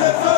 Yes,